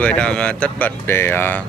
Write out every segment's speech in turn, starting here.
người đang ờ, tất bật để ờ,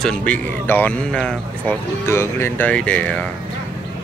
chuẩn bị đón ờ, phó thủ tướng lên đây để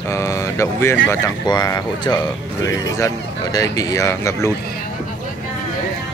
ờ, động viên và tặng quà hỗ trợ người dân ở đây bị ngập lụt.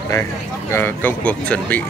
Đây ờ, công cuộc chuẩn bị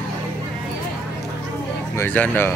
người dân ở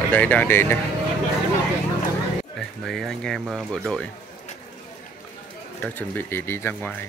ở đây đang đến đây. Đây mấy anh em ờ, bộ đội đang chuẩn bị để đi ra ngoài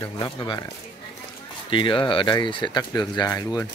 đông lắm các bạn ạ. Tí nữa ở đây sẽ tắt đường dài luôn.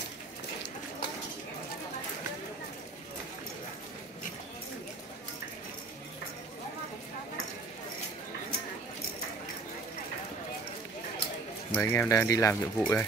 Mấy anh em đang đi làm nhiệm vụ đây.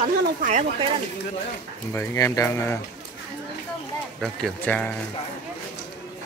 Tấn hơn không phải một cái lần. mấy anh em đang ờ, đang kiểm tra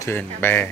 thuyền bè.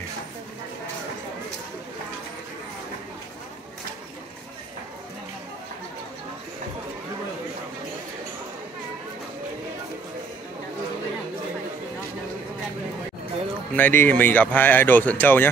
Hôm nay đi thì mình gặp hai idol Thuận Châu nhé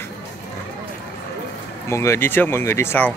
một người đi trước một người đi sau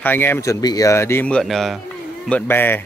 hai anh em chuẩn bị ờ, đi mượn ờ, mượn bè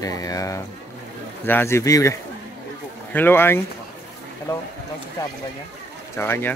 để ờ, ra review đây. Hello anh. Hello, vâng xin chào mọi người nhé. chào anh nhé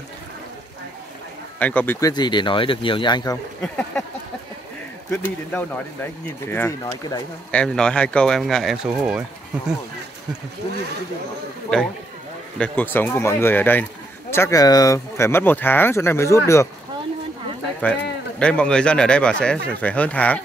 anh có bí quyết gì để nói được nhiều như anh không? Cứ đi đến đâu nói đến đấy, nhìn thấy Thế cái à? gì nói cái đấy thôi. em nói hai câu em ngại em xấu hổ ấy. Đây đây cuộc sống của mọi người ở đây này. chắc ờ, phải mất một tháng chỗ này mới rút được. Phải đây mọi người dân ở đây bảo sẽ phải- hơn tháng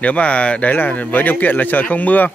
nếu mà đấy là với điều kiện là trời không mưa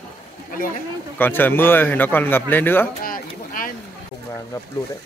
còn trời mưa thì nó còn ngập lên nữa À, cùng à, ngập lụt đấy.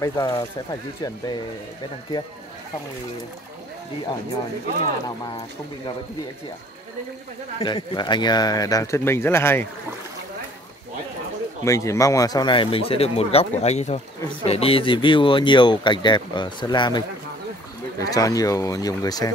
Bây giờ sẽ phải di chuyển về bên đằng kia. Xong thì đi ở nhờ những cái nhà nào mà không bị ngập ấy quý vị anh chị ạ. đây và anh ờ, đang thuyết minh rất là hay mình chỉ mong là sau này mình sẽ được một góc của anh thôi để đi review nhiều cảnh đẹp ở Sơn La mình để cho nhiều nhiều người xem.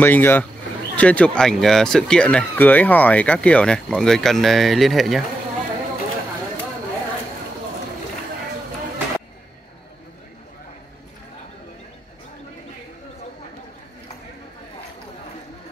Mình uh, chuyên chụp ảnh uh, sự kiện này cưới hỏi các kiểu này mọi người cần uh, liên hệ nhé.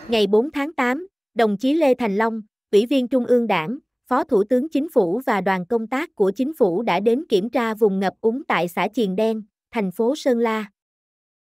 Ngày 4 tháng 8, đồng chí Lê Thành Long, Ủy viên Trung ương Đảng, Phó Thủ tướng Chính phủ và đoàn công tác của Chính phủ đã đến kiểm tra vùng ngập úng tại xã Triền Đen, thành phố Sơn La.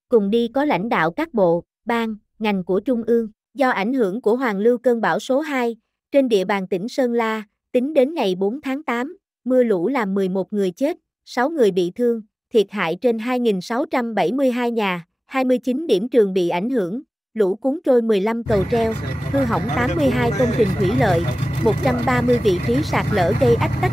Cùng đi có lãnh đạo các bộ, ban, ngành của Trung ương. Do ảnh hưởng của hoàn lưu cơn bão số 2, trên địa bàn tỉnh Sơn La, tính đến ngày 4 tháng 8, mưa lũ làm 11 người chết, 6 người bị thương, thiệt hại trên 2.672 nhà, 29 điểm trường bị ảnh hưởng, lũ cuốn trôi 15 cầu treo, hư hỏng 82 công trình thủy lợi, 130 vị trí sạt lở gây ách tắc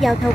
giao thông.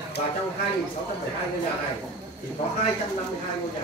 và trong 2.672 ngôi nhà này thì có 252 ngôi nhà.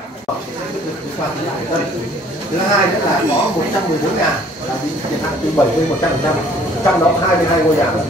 Thứ hai nữa là có 114 nhà là bị thiệt hại từ 70 đến 100 trăm trong đó 22 ngôi nhà là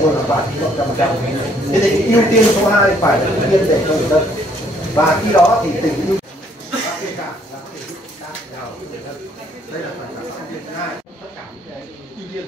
ngôi nhà toàn 100 trăm thế thì ưu tiên số 2 phải là ưu tiên để cho người dân. Và khi đó thì tỉnh ưu đây là phần là ưu tiên thứ hai tất cả những cái ưu tiên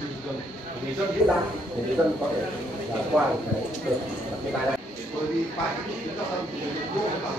của người dân biết ra thì người dân có thể là qua được cái được cái bài này bởi vì phải cái tuyến giao thông thì người dân vô cùng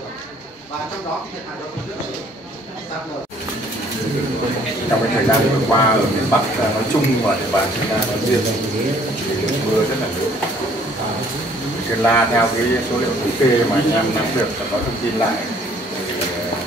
và trong đó cái thiệt hại giao thông rất là lớn sạt lở trong cái thời gian vừa qua ở miền Bắc à, nói chung và địa bàn chúng ta nói riêng thì lượng mưa rất là lớn. Sơn La theo cái số liệu thống kê mà anh em nắm được và có thông tin lại thì, à,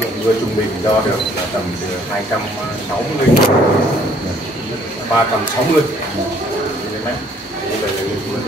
lượng mưa trung bình đo được là tầm từ 260 360 mm vậy là là lớn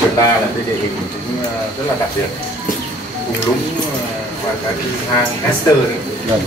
Sơn La là cái địa hình cũng ờ, rất là đặc biệt. Vùng lũng và cả cái hang Esther là nhanh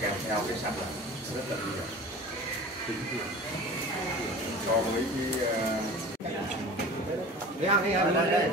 kèm theo cái sạt lở rất là tiền so với cái ờ, Đấy hàng, đấy hàng, đây, đây,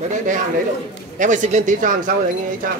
đấy, đấy, đấy, hàng đấy rồi. Em phải xịt lên tí cho hàng sau rồi anh ấy cho.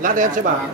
Lát em sẽ bảo.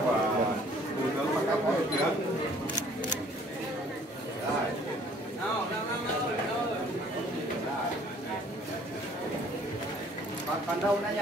còn còn đâu nữa nhỉ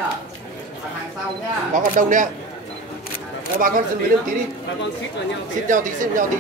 còn hàng sau nhá Có còn đông đấy ạ. Bà con xin lên tí đi. Bà con xít vào nhau tí. Xít nhau tí, xít nhau tí.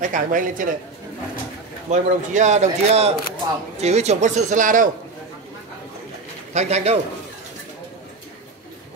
Anh Khải mời anh lên trên này. Mời một đồng chí, à, đồng chí à, chỉ huy trưởng quân sự Sơn La đâu? Thành Thành đâu?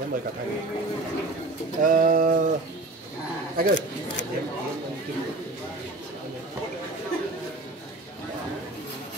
Em mời cả Thành. à, ờ, anh ơi.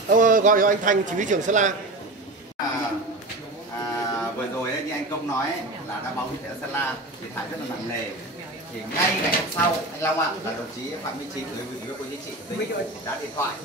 ông gọi cho anh Thành chỉ huy trưởng Sơn La. à, à, vừa rồi ấy, như anh công nói ấy, là đã báo y tế Sơn La thì thải rất là nặng nề thì ngay ngày hôm sau anh Long ạ là đồng chí Phạm Minh Chính ủy viên bộ chính trị đã điện thoại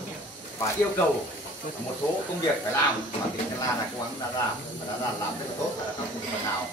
và yêu cầu một số công việc phải làm mà tỉnh Sơn La là cố gắng đã làm và đã làm, làm rất là tốt ở các vùng phần nào.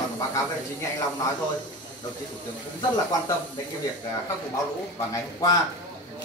Còn báo cáo với đồng chí như anh Long nói thôi đồng chí thủ tướng cũng rất là quan tâm đến cái việc à, khắc phục bão lũ. Và ngày hôm qua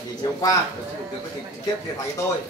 thì chiều qua đồng chí thủ tướng có trực trực tiếp điện thoại với tôi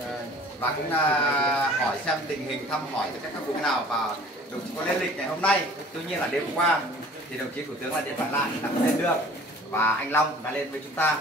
và cũng là hỏi xem tình hình thăm hỏi cho các vùng thế nào. Và đồng chí có lên lịch ngày hôm nay tuy nhiên là đêm qua thì đồng chí thủ tướng là điện thoại lại là không lên được. Và anh Long đã lên với chúng ta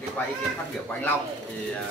đi qua ý kiến phát biểu của anh Long thì à,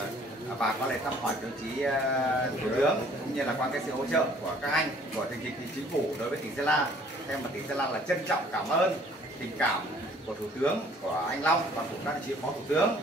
và có lời thăm hỏi đồng chí ờ, thủ tướng cũng như là qua cái sự hỗ trợ của các anh của thường trực chính phủ đối với tỉnh Sơn La. Thay mặt tỉnh Sơn La là trân trọng cảm ơn tình cảm của thủ tướng của anh Long và của các đồng chí phó thủ tướng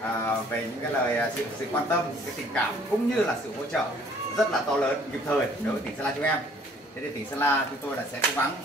à, về những cái lời à, sự sự quan tâm cái tình cảm cũng như là sự hỗ trợ rất là to lớn kịp thời đối với tỉnh Sơn La chúng em. Thế thì tỉnh Sơn La chúng tôi là sẽ cố gắng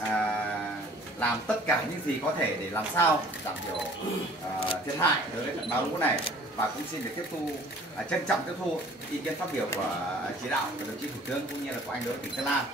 à, làm tất cả những gì có thể để làm sao giảm thiểu uh, thiệt hại đối với trận bão lũ này và cũng xin được tiếp thu à, trân trọng tiếp thu ý kiến phát biểu của chỉ đạo của đồng chí thủ tướng cũng như là của anh đối với tỉnh Sơn La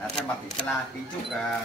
À, thay mặt tỉnh Sơn La kính chúc à,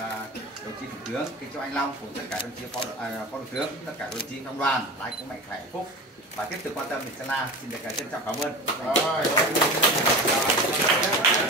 đồng chí thủ tướng, kính chúc anh Long cùng tất cả đồng chí phó à, phó thủ tướng, tất cả đồng chí trong đoàn lái cũng mạnh khỏe hạnh phúc và tiếp tục quan tâm tỉnh Sơn La. Xin được à, trân trọng cảm ơn.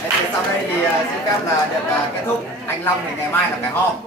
Thế sau đây thì à, xin phép là được à, kết thúc. Anh Long thì ngày mai là phải họp.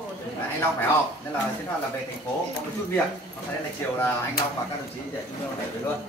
À, anh Long phải họp. Nên là xin phép là về thành phố có một chút việc. Có thể là chiều là anh Long và các đồng chí để chúng tôi về luôn.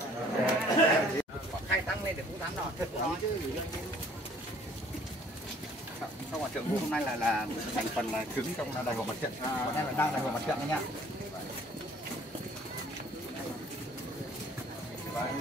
Khai tăng lên để cũng dám đỏ thật đó chứ trong hòa trưởng hôm nay là là thành phần là cứng trong đại hội mặt trận. Còn đây là đang đại hội mặt trận đấy nhá và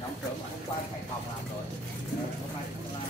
nhóm trưởng hôm qua phải phòng làm rồi. Hôm nay cũng là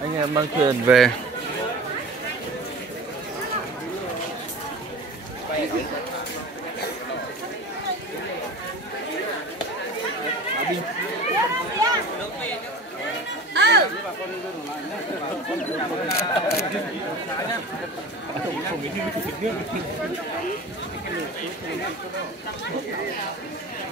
anh em mang thuyền về.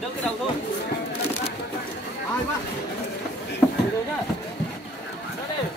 đỡ cái đầu thôi. Ai quá rồi nhá. Đỡ đi.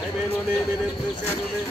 Đấy, bên luôn đi bên bên, bên xe luôn đi.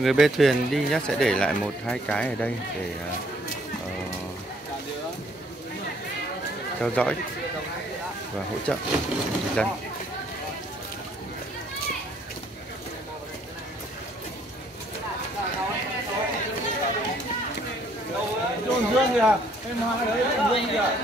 Mọi người bê thuyền đi nhé sẽ để lại một hai cái ở đây để uh, theo dõi và hỗ trợ người dân Dương kìa, em hỏi đấy, Dương kìa.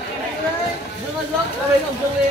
Dương ơi Dương, ra đấy Dương đi.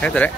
Hết rồi đấy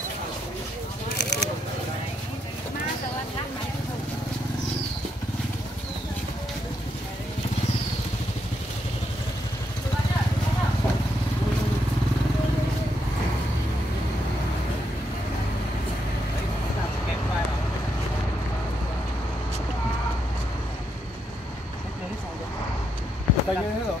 Tay như thế rồi.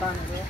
Tan rồi.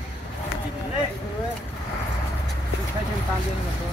Thay thêm tan lên là thôi.